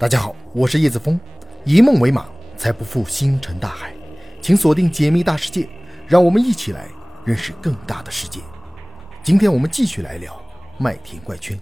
大家好，我是叶子峰，以梦为马，才不负星辰大海。请锁定解密大世界，让我们一起来认识更大的世界。今天我们继续来聊麦田怪圈。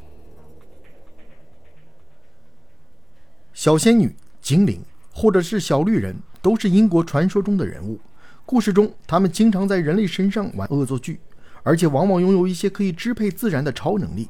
小仙女、精灵，或者是小绿人，都是英国传说中的人物。故事中，他们经常在人类身上玩恶作剧，而且往往拥有一些可以支配自然的超能力。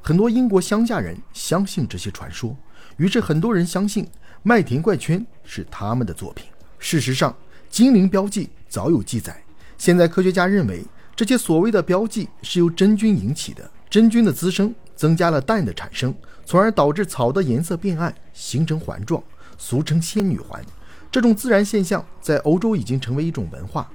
很多英国乡下人相信这些传说。于是，很多人相信麦田怪圈是他们的作品。事实上，精灵标记早有记载。现在，科学家认为这些所谓的标记是由真菌引起的。真菌的滋生增加了氮的产生，从而导致草的颜色变暗，形成环状，俗称仙女环。这种自然现象在欧洲已经成为一种文化。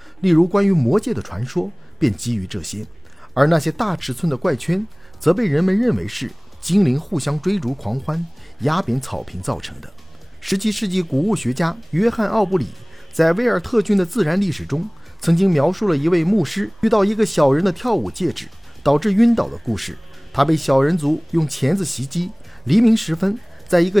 例如，关于魔界的传说便基于这些。而那些大尺寸的怪圈，则被人们认为是精灵互相追逐狂欢。压扁草坪造成的。十七世纪古物学家约翰·奥布里在威尔特郡的自然历史中，曾经描述了一位牧师遇到一个小人的跳舞戒指，导致晕倒的故事。他被小人族用钳子袭击，黎明时分，在一个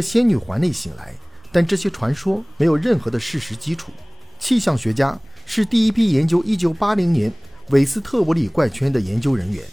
仙女环内醒来。但这些传说没有任何的事实基础。气象学家是第一批研究1980年韦斯特伯里怪圈的研究人员，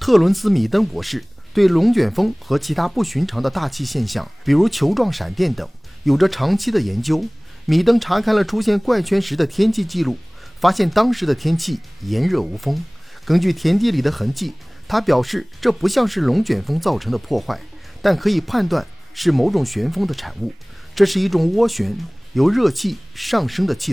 特伦斯·米登博士。对龙卷风和其他不寻常的大气现象，比如球状闪电等，有着长期的研究。米登查看了出现怪圈时的天气记录，发现当时的天气炎热无风。根据田地里的痕迹，他表示这不像是龙卷风造成的破坏，但可以判断是某种旋风的产物。这是一种涡旋，由热气上升的气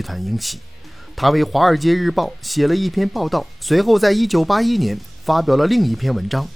团引起。他为《华尔街日报》写了一篇报道，随后在1981年发表了另一篇文章。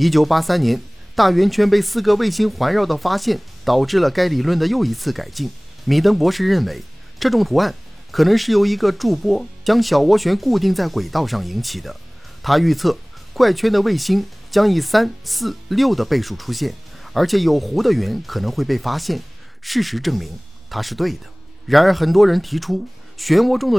一九八三年，大圆圈被四个卫星环绕的发现，导致了该理论的又一次改进。米登博士认为，这种图案可能是由一个驻波将小涡旋固定在轨道上引起的。他预测，怪圈的卫星将以三、四、六的倍数出现，而且有弧的圆可能会被发现。事实证明，他是对的。然而，很多人提出，漩涡中的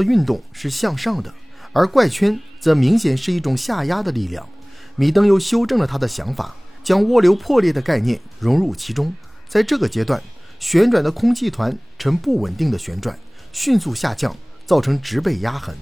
运动是向上的，而怪圈则明显是一种下压的力量。米登又修正了他的想法，将涡流破裂的概念融入其中。在这个阶段，旋转的空气团呈不稳定的旋转，迅速下降，造成植被压痕。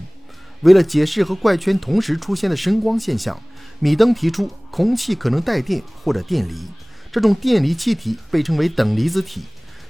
为了解释和怪圈同时出现的声光现象，米登提出空气可能带电或者电离。这种电离气体被称为等离子体。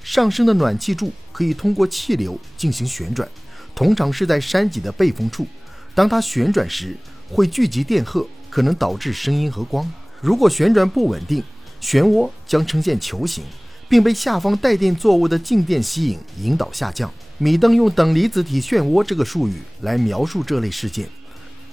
上升的暖气柱可以通过气流进行旋转，通常是在山脊的背风处。当它旋转时，会聚集电荷。可能导致声音和光。如果旋转不稳定，漩涡将呈现球形，并被下方带电作物的静电吸引，引导下降。米登用等离子体漩涡这个术语来描述这类事件。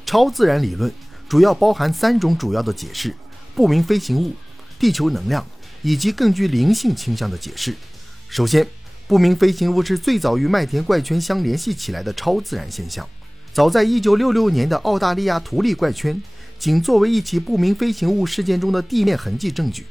超自然理论主要包含三种主要的解释：不明飞行物、地球能量以及更具灵性倾向的解释。首先，不明飞行物是最早与麦田怪圈相联系起来的超自然现象。早在1966年的澳大利亚图利怪圈。仅作为一起不明飞行物事件中的地面痕迹证据。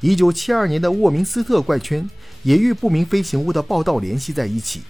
一九七二年的沃明斯特怪圈也与不明飞行物的报道联系在一起。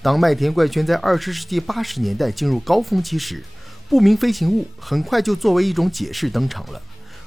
当麦田怪圈在二十世纪八十年代进入高峰期时，不明飞行物很快就作为一种解释登场了。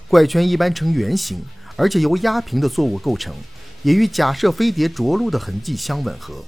怪圈一般呈圆形，而且由压平的作物构成，也与假设飞碟着陆的痕迹相吻合。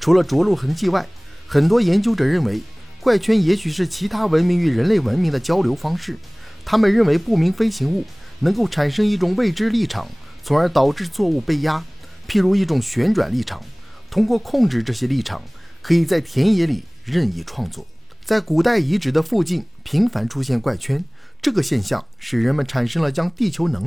除了着陆痕迹外，很多研究者认为怪圈也许是其他文明与人类文明的交流方式。他们认为不明飞行物能够产生一种未知立场，从而导致作物被压，譬如一种旋转立场。通过控制这些立场，可以在田野里任意创作。在古代遗址的附近频繁出现怪圈，这个现象使人们产生了将地球能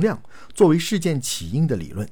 量作为事件起因的理论。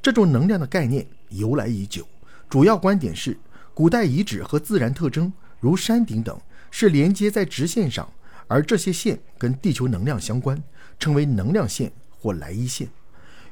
这种能量的概念由来已久，主要观点是古代遗址和自然特征，如山顶等，是连接在直线上。而这些线跟地球能量相关，称为能量线或莱伊线。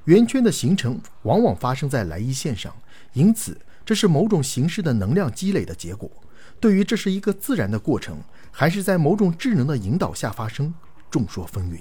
圆圈的形成往往发生在莱伊线上，因此这是某种形式的能量积累的结果。对于这是一个自然的过程，还是在某种智能的引导下发生，众说纷纭。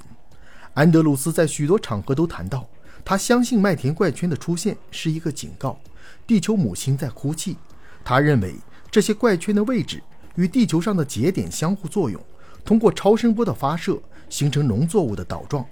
安德鲁斯在许多场合都谈到，他相信麦田怪圈的出现是一个警告，地球母亲在哭泣。他认为这些怪圈的位置与地球上的节点相互作用。通过超声波的发射形成农作物的岛状。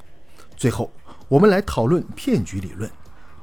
最后，我们来讨论骗局理论。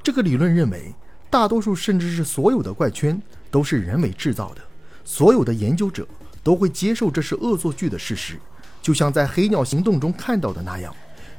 这个理论认为，大多数甚至是所有的怪圈都是人为制造的。所有的研究者都会接受这是恶作剧的事实，就像在黑鸟行动中看到的那样。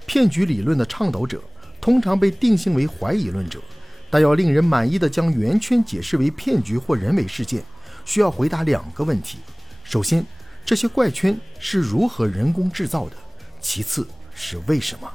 骗局理论的倡导者通常被定性为怀疑论者，但要令人满意的将圆圈解释为骗局或人为事件，需要回答两个问题：首先，这些怪圈是如何人工制造的；其次是为什么。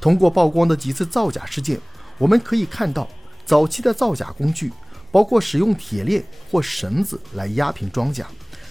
通过曝光的几次造假事件，我们可以看到，早期的造假工具包括使用铁链或绳子来压平装甲，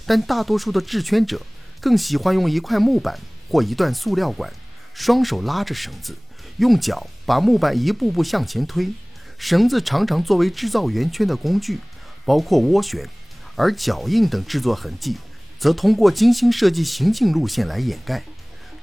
但大多数的制圈者更喜欢用一块木板或一段塑料管。双手拉着绳子，用脚把木板一步步向前推。绳子常常作为制造圆圈的工具，包括涡旋，而脚印等制作痕迹则通过精心设计行进路线来掩盖。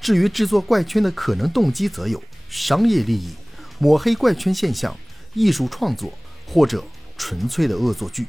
至于制作怪圈的可能动机，则有商业利益、抹黑怪圈现象、艺术创作或者纯粹的恶作剧。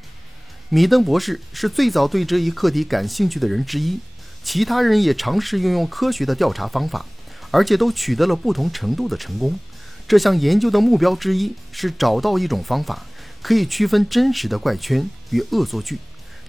米登博士是最早对这一课题感兴趣的人之一，其他人也尝试运用科学的调查方法。而且都取得了不同程度的成功。这项研究的目标之一是找到一种方法，可以区分真实的怪圈与恶作剧。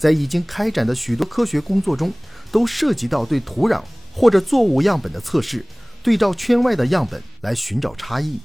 在已经开展的许多科学工作中，都涉及到对土壤或者作物样本的测试，对照圈外的样本来寻找差异。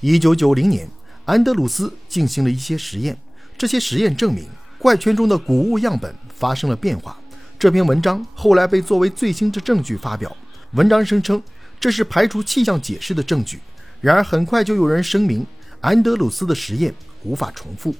一九九零年，安德鲁斯进行了一些实验，这些实验证明怪圈中的谷物样本发生了变化。这篇文章后来被作为最新的证据发表。文章声称。这是排除气象解释的证据。然而，很快就有人声明，安德鲁斯的实验无法重复。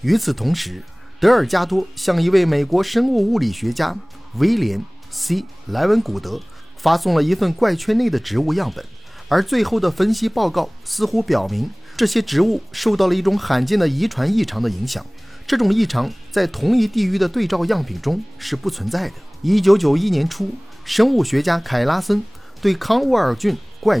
与此同时，德尔加多向一位美国生物物理学家威廉 ·C· 莱文古德发送了一份怪圈内的植物样本，而最后的分析报告似乎表明，这些植物受到了一种罕见的遗传异常的影响。这种异常在同一地域的对照样品中是不存在的。一九九一年初，生物学家凯拉森。对康沃尔郡怪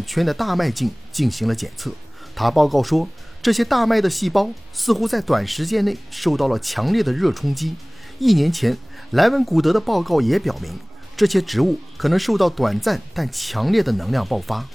圈的大麦茎进行了检测，他报告说，这些大麦的细胞似乎在短时间内受到了强烈的热冲击。一年前，莱文古德的报告也表明，这些植物可能受到短暂但强烈的能量爆发。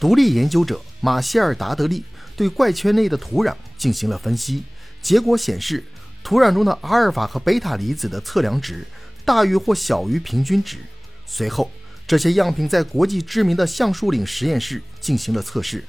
独立研究者马歇尔·达德利对怪圈内的土壤进行了分析，结果显示，土壤中的阿尔法和贝塔离子的测量值大于或小于平均值。随后。这些样品在国际知名的橡树岭实验室进行了测试，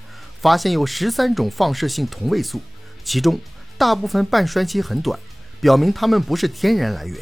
发现有十三种放射性同位素，其中大部分半衰期很短，表明它们不是天然来源。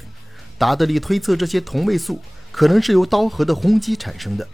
达德利推测这些同位素可能是由刀核的轰击产生的。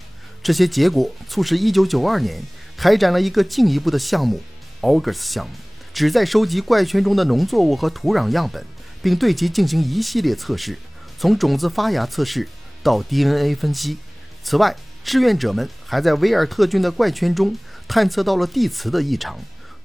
这些结果促使1992年开展了一个进一步的项目 ——August 项目，旨在收集怪圈中的农作物和土壤样本，并对其进行一系列测试，从种子发芽测试到 DNA 分析。此外，志愿者们还在维尔特郡的怪圈中探测到了地磁的异常，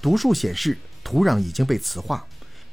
读数显示土壤已经被磁化。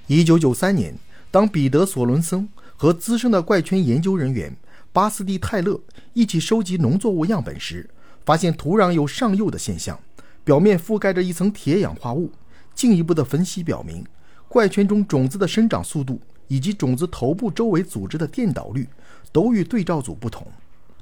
1993年，当彼得·索伦森和资深的怪圈研究人员巴斯蒂·泰勒一起收集农作物样本时，发现土壤有上釉的现象，表面覆盖着一层铁氧化物。进一步的分析表明，怪圈中种子的生长速度以及种子头部周围组织的电导率都与对照组不同。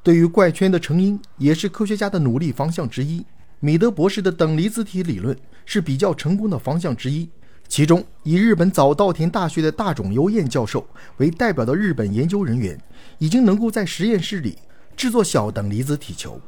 对于怪圈的成因，也是科学家的努力方向之一。米德博士的等离子体理论是比较成功的方向之一。其中，以日本早稻田大学的大冢优彦教授为代表的日本研究人员，已经能够在实验室里制作小等离子体球。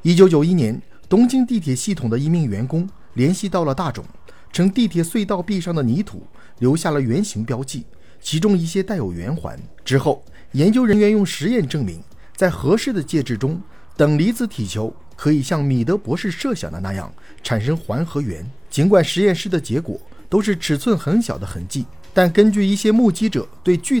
1991年，东京地铁系统的一名员工联系到了大冢，称地铁隧道壁上的泥土留下了圆形标记，其中一些带有圆环。之后，研究人员用实验证明。在合适的介质中，等离子体球可以像米德博士设想的那样产生环和圆。尽管实验室的结果都是尺寸很小的痕迹，但根据一些目击者对巨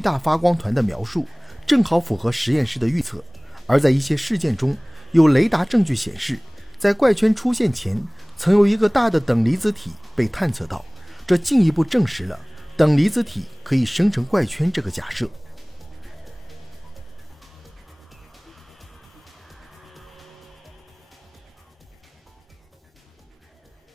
大发光团的描述，正好符合实验室的预测。而在一些事件中，有雷达证据显示，在怪圈出现前，曾有一个大的等离子体被探测到，这进一步证实了等离子体可以生成怪圈这个假设。